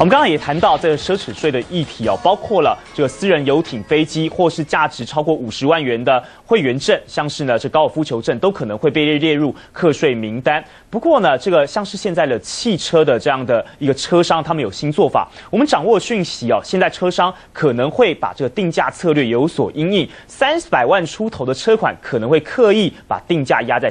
我们刚刚也谈到这个奢侈税的议题哦，包括了这个私人游艇、飞机，或是价值超过五十万元的会员证，像是呢这高尔夫球证，都可能会被列入课税名单。不过呢，这个像是现在的汽车的这样的一个车商，他们有新做法。我们掌握讯息哦，现在车商可能会把这个定价策略有所因应，三百万出头的车款可能会刻意把定价压在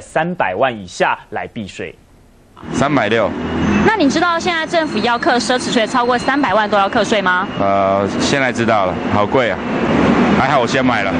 三百万以下来避税。三百六。那你知道现在政府要课奢侈税超过三百万都要课税吗？呃，现在知道了，好贵啊！还好我先买了。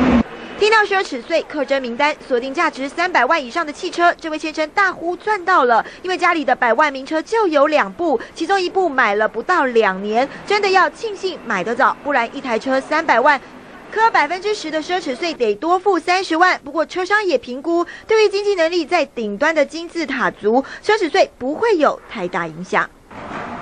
听到奢侈税课征名单锁定价值三百万以上的汽车，这位先生大呼赚到了，因为家里的百万名车就有两部，其中一部买了不到两年，真的要庆幸买得早，不然一台车三百万。科百分之十的奢侈税得多付三十万，不过车商也评估，对于经济能力在顶端的金字塔族，奢侈税不会有太大影响。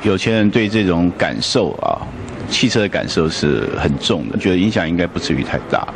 有钱人对这种感受啊，汽车的感受是很重的，觉得影响应该不至于太大了。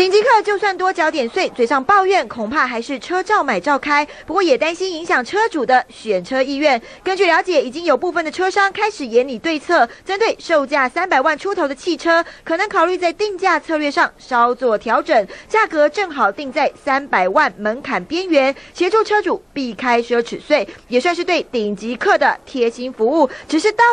顶级客就算多缴点税，嘴上抱怨，恐怕还是车照买照开。不过也担心影响车主的选车意愿。根据了解，已经有部分的车商开始研拟对策，针对售价三百万出头的汽车，可能考虑在定价策略上稍作调整，价格正好定在三百万门槛边缘，协助车主避开奢侈税，也算是对顶级客的贴心服务。只是到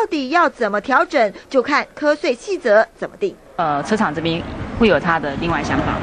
底要怎么调整，就看科税细则怎么定。呃，车厂这边会有他的另外想法。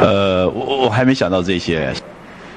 呃，我我还没想到这些。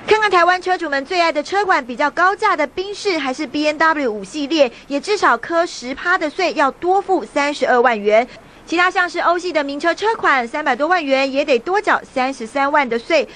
看看台湾车主们最爱的车款，比较高价的宾士还是 B N W 五系列，也至少科十趴的税，要多付三十二万元。其他像是欧系的名车车款，三百多万元也得多缴三十三万的税。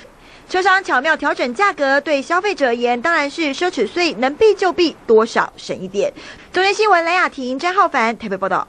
车商巧妙调整价格，对消费者而言当然是奢侈税能避就避，多少省一点。中央新闻蓝雅婷、詹浩凡台北报道。